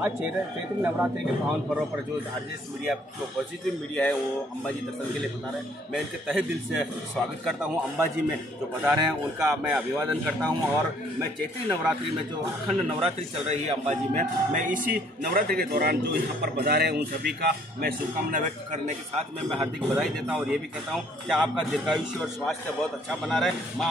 आज चैत्र नवरात्रि के पावन पर्व पर जो आर मीडिया जो पॉजिटिव मीडिया है, वो अम्बा जी दर्शन के लिए बता रहे हैं। मैं इनके तहे दिल से स्वागत करता हूँ अम्बा जी में, जो बता रहे हैं, उनका मैं अभिवादन करता हूँ और मैं चैत्री नवरात्रि में जो अखंड नवरात्रि चल रही है अम्बा जी में, मैं इसी नवरात्रि के दौरान जो यहाँ पर बता रहे हैं, उन सभी का मैं शुभकामना व्यक्त करने के साथ में मैं हार्दिक बधाई देता हूँ और ये भी कहता हूँ कि आपका दीर्घायुष्य और स्वास्थ्य बहुत अच्छा बना रहे। माँ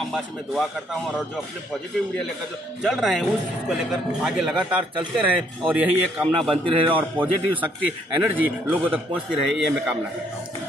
अम्बा से मैं दुआ करता हूँ और जो अपने पॉजिटिव मीडिया लेकर जो चल रहे हैं, उस चीज़ को लेकर आगे लगातार चलते रहे और यही एक कामना बनती रहे और पॉजिटिव शक्ति एनर्जी लोगों तक पहुँचती रहे, ये मैं कामना करता हूँ।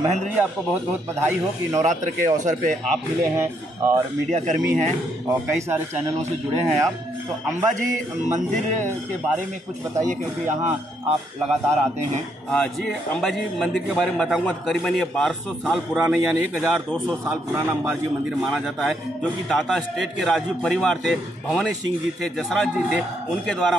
महेंद्र जी, आपको बहुत बहुत बधाई हो कि नवरात्र के अवसर पर आप मिले हैं और मीडिया कर्मी हैं और कई सारे चैनलों से जुड़े हैं आप। तो अम्बा जी मंदिर के बारे में कुछ बताइए, क्योंकि यहाँ आप लगातार आते हैं? हाँ जी, अंबाजी मंदिर के बारे में बताऊँगा तो करीबन ये 1200 साल पुराना, यानी 1200 साल पुराना अंबाजी मंदिर माना जाता है, जो कि दाता स्टेट के राजीव परिवार थे भवानी सिंह जी थे, जसराज जी थे, उनके द्वारा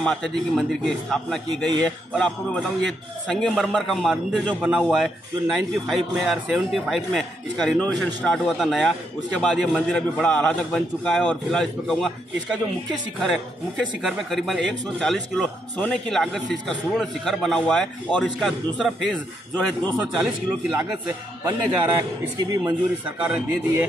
माता जी की मंदिर की स्थापना की गई है। और आपको मैं बताऊँ, ये संगे मरमर का मंदिर जो बना हुआ है, जो 95 में और 75 में इसका रिनोवेशन स्टार्ट हुआ था नया, उसके बाद ये मंदिर अभी बड़ा आराधक बन चुका है। और फ़िलहाल इस पर कहूँगा, इसका जो मुख्य शिखर है, मुख्य शिखर पे करीबन 140 किलो सोने की लागत से इसका स्वर्ण शिखर बना हुआ है और इसका दूसरा फ़ेज़ जो है 240 किलो की लागत से बनने जा रहा है। इसकी भी मंजूरी सरकार ने दे दी है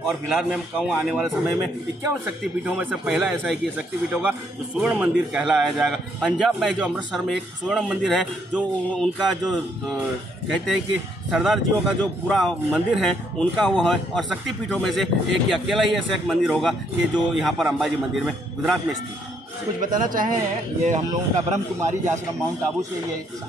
और फ़िलहाल मैं कहूँगा आने वाले समय में इक्यावन शक्तिपीठों में से पहला ऐसा है कि शक्तिपीठों का जो स्वर्ण मंदिर कहलाया जाएगा। पंजाब में जो अमृतसर में एक स्वर्ण मंदिर है, जो उनका जो कहते हैं कि सरदार जियों का जो पूरा मंदिर है, उनका वो है और शक्तिपीठों में से एक अकेला ही ऐसा एक मंदिर होगा कि जो यहाँ पर अंबाजी मंदिर में गुजरात में स्थित है। कुछ बताना चाहें, ये हम लोगों का ब्रह्म कुमारी जी आश्रम माउंट आबू से ये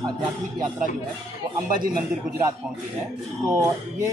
आध्यात्मिक यात्रा जो है, वो अंबाजी मंदिर गुजरात पहुँची है। तो ये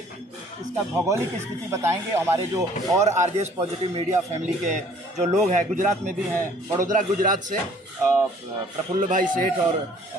इसका भौगोलिक स्थिति बताएँगे। हमारे जो और आर पॉजिटिव मीडिया फैमिली के जो लोग हैं, गुजरात में भी हैं बड़ोदरा गुजरात से प्रफुल्ल भाई सेठ और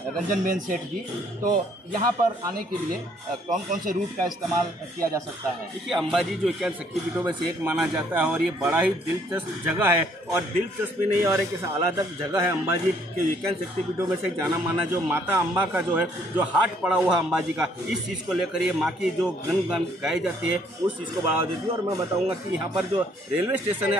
रंजन बेन सेठ जी। तो यहाँ पर आने के लिए कौन कौन से रूट का इस्तेमाल किया जा सकता है? देखिए, अंबाजी जो इक्यावन शक्तिपीठों में से एक माना जाता है और ये बड़ा ही दिलचस्प जगह है और दिलचस्पी नहीं और एक ऐसा आलादक जगह है अंबाजी के इक्यावन शक्तिपीठों में से जाना माना जो माता अम्बा का जो है, जो हाट पड़ा हुआ है अंबाजी का, इस चीज़ को लेकर ये माँ की जो गन गन गाई जाती है, उस चीज़ को बढ़ावा देती है। और मैं बताऊँगा कि यहाँ पर जो रेलवे स्टेशन है,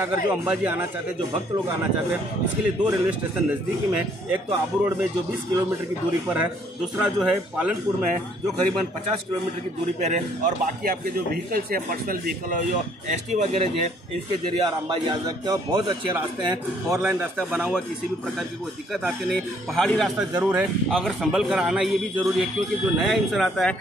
अगर जो अंबाजी आना चाहते हैं, जो भक्त लोग आना चाहते हैं, इसके लिए दो रेलवे स्टेशन नज़दीकी में एक तो आबू रोड में जो 20 किलोमीटर की दूरी पर है, दूसरा जो है पालनपुर में है, जो करीबन 50 किलोमीटर की दूरी पर है। और बाकी आपके जो व्हीकल्स हैं पर्सनल व्हीकल और जो एसटी वगैरह जो है इसके ज़रिए आप अंबाजी आ सकते हैं। और बहुत अच्छे रास्ते हैं फोर लाइन रास्ता बना हुआ किसी भी प्रकार की कोई दिक्कत आती नहीं। पहाड़ी रास्ता ज़रूर है, अगर संभल कर आना ये भी ज़रूरी है, क्योंकि जो नया इंसान आता है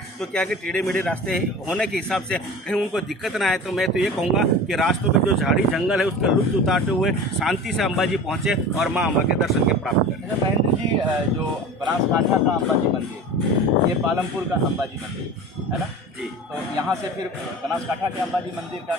तो क्या कि टेढ़े मेढ़े रास्ते होने के हिसाब से कहीं उनको दिक्कत ना आए तो मैं तो ये कहूँगा कि रास्तों में जो झाड़ी जंगल है, उसका लुत्फ उतारते हुए शांति से अंबाजी पहुँचे और माँ अम्बा के दर्शन के प्राप्त करें। अच्छा महेंद्र जी जो बनासकांठा का अंबाजी मंदिर, ये पालमपुर का अंबाजी मंदिर, है ना? जी। तो यहाँ से फिर बनासकांठा के अंबाजी मंदिर का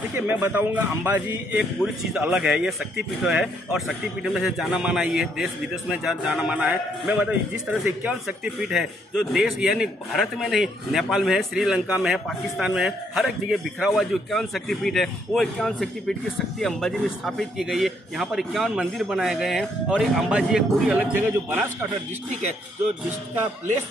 देखिए मैं बताऊँगा अंबाजी एक पूरी चीज़ अलग है ये शक्तिपीठ है और शक्तिपीठ में से जाना माना ये देश विदेश में जा, जाना माना है। मैं बताऊँ जिस तरह से इक्यावन शक्तिपीठ है जो देश यानी भारत में नहीं नेपाल में है श्रीलंका में है पाकिस्तान में है हर एक जगह बिखरा हुआ जो इक्यावन शक्तिपीठ है वो इक्यावन शक्तिपीठ की शक्ति अंबाजी में स्थापित की गई है। यहाँ पर इक्यावन मंदिर बनाए गए हैं और एक अंबाजी एक पूरी अलग जगह जो बनासकांठा डिस्ट्रिक्ट है जो डिस्ट्रिक्ट का प्लेस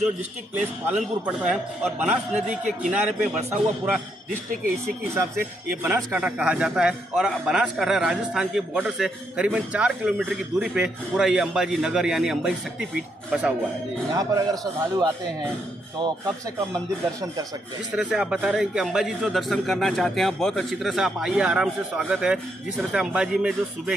जो डिस्ट्रिक्ट प्लेस पालनपुर पड़ता है और बनास नदी के किनारे पे बसा हुआ पूरा डिस्ट्रिक्ट है इसी के हिसाब से ये बनासकांठा कहा जाता है। और बनासकांठा राजस्थान के बॉर्डर से करीबन चार किलोमीटर की दूरी पे पूरा ये अंबाजी नगर यानी अंबाजी शक्तिपीठ बसा हुआ है। यहाँ पर अगर श्रद्धालु आते हैं तो कब से कब मंदिर दर्शन कर सकते हैं? जिस तरह से आप बता रहे हैं कि अंबाजी जो दर्शन करना चाहते हैं बहुत अच्छी तरह से आप आइए आराम से स्वागत है। जिस तरह से अंबाजी में जो सुबह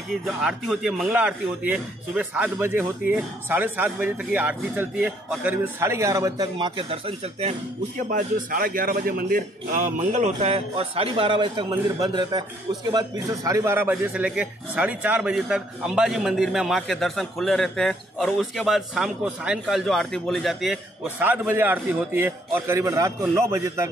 की जो आरती होती है मंगला आरती होती है सुबह सात बजे होती है साढ़े सात बजे तक ये आरती चलती है और करीबन साढ़े ग्यारह बजे तक माँ के दर्शन चलते हैं। उसके बाद जो साढ़े ग्यारह बजे मंदिर मंगल होता है और साढ़े बारह बजे तक मंदिर बंद रहता है। उसके बाद फिर से साढ़े बारह बजे से लेकर साढ़े चार बजे तक अंबाजी मंदिर में माँ के दर्शन खुले रहते हैं और उसके बाद शाम को सायंकाल जो आरती बोली जाती है, वो सात बजे आरती होती है और करीबन रात को नौ बजे तक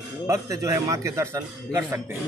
भक्त जो है माँ के दर्शन कर सकते हैं।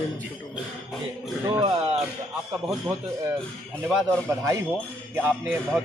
तो आपका बहुत बहुत धन्यवाद और बधाई हो कि आपने बहुत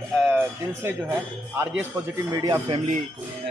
दिल से जो है आर पॉजिटिव मीडिया फैमिली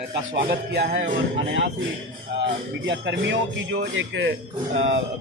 का स्वागत किया है और अनायास ही मीडिया कर्मियों की जो एक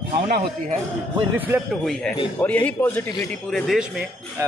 भावना होती है वो रिफ्लेक्ट हुई है। और यही पॉजिटिविटी पूरे देश में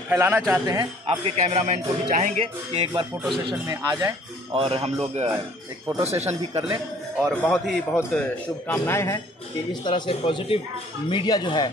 फैलाना चाहते हैं। आपके कैमरामैन को भी चाहेंगे कि एक बार फ़ोटो सेशन में आ जाएँ और हम लोग एक फ़ोटो सेशन भी कर लें। और बहुत ही बहुत शुभकामनाएँ हैं कि इस तरह से पॉजिटिव मीडिया जो है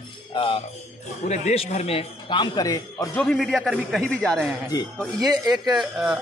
पूरे देश भर में काम करे और जो भी मीडिया कर्मी कहीं भी जा रहे हैं तो ये एक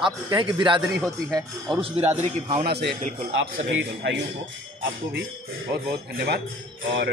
आप कहें कि बिरादरी होती है और उस बिरादरी की भावना से बिल्कुल, आप सभी भाइयों को आपको भी बहुत बहुत धन्यवाद। और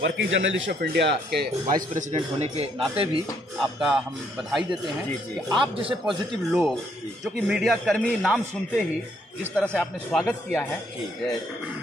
वर्किंग जर्नलिस्ट ऑफ़ इंडिया के वाइस प्रेसिडेंट होने के नाते भी आपका हम बधाई देते हैं जी, जी। कि आप जैसे पॉजिटिव लोग जो। कि मीडिया कर्मी नाम सुनते ही जिस तरह से आपने स्वागत किया है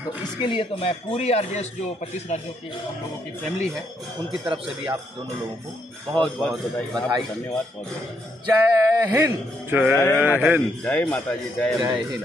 तो इसके लिए तो मैं पूरी आरजेएस जो 25 राज्यों की हम लोगों की फैमिली है उनकी तरफ़ से भी आप दोनों लोगों को बहुत बहुत बधाई। धन्यवाद बहुत बहुत जय हिंद। जय हिंद। जय माता जी जय जय हिंद।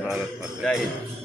जय हिंद।